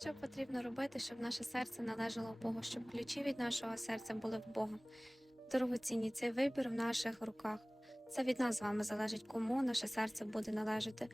Що потрібно робити, щоб наше серце належало Богу, щоб ключі від нашого серця були в Бога? Дорогоцінні, цей вибір в наших руках. Це від нас з вами залежить, кому наше серце буде належати.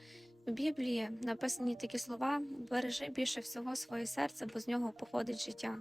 В Біблії написані такі слова: бережи більше всього своє серце, бо з нього походить життя.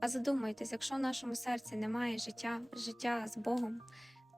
А задумайтесь, якщо в нашому серці немає життя, життя з Богом,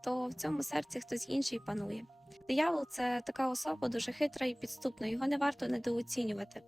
то в цьому серці хтось інший панує. Диявол це така особа дуже хитра і підступна, його не варто недооцінювати.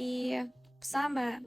І саме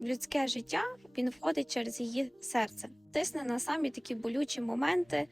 людське життя він входить через її серце, тисне на самі такі болючі моменти,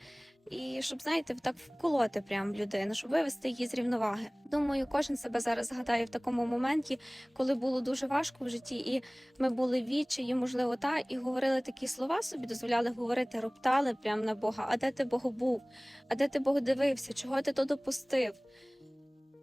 і щоб, знаєте, так вколоти прям людину, щоб вивести її з рівноваги. Думаю, кожен себе зараз згадає в такому моменті, коли було дуже важко в житті, і ми були відчаї, можливо, та і говорили такі слова собі, дозволяли говорити, роптали прямо на Бога. А де ти Богу був? А де ти Бог дивився? Чого ти то допустив?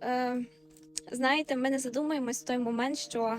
Е, знаєте, ми не задумуємось в той момент, що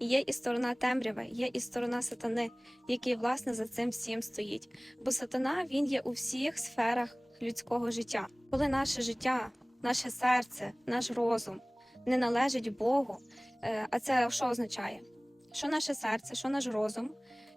є і сторона темряви, є і сторона сатани, який власне за цим всім стоїть. Бо сатана він є у всіх сферах людського життя. Коли наше життя, наше серце, наш розум не належить Богу, е, а це що означає? Що наше серце, що наш розум,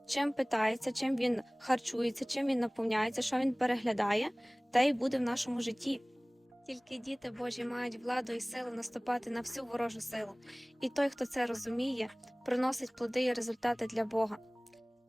чим питається, чим він харчується, чим він наповняється, що він переглядає, те й буде в нашому житті. Тільки діти Божі мають владу і силу наступати на всю ворожу силу, і той, хто це розуміє, приносить плоди і результати для Бога.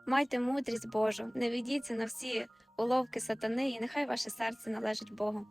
Майте мудрість Божу, не ведіться на всі уловки сатани, і нехай ваше серце належить Богу.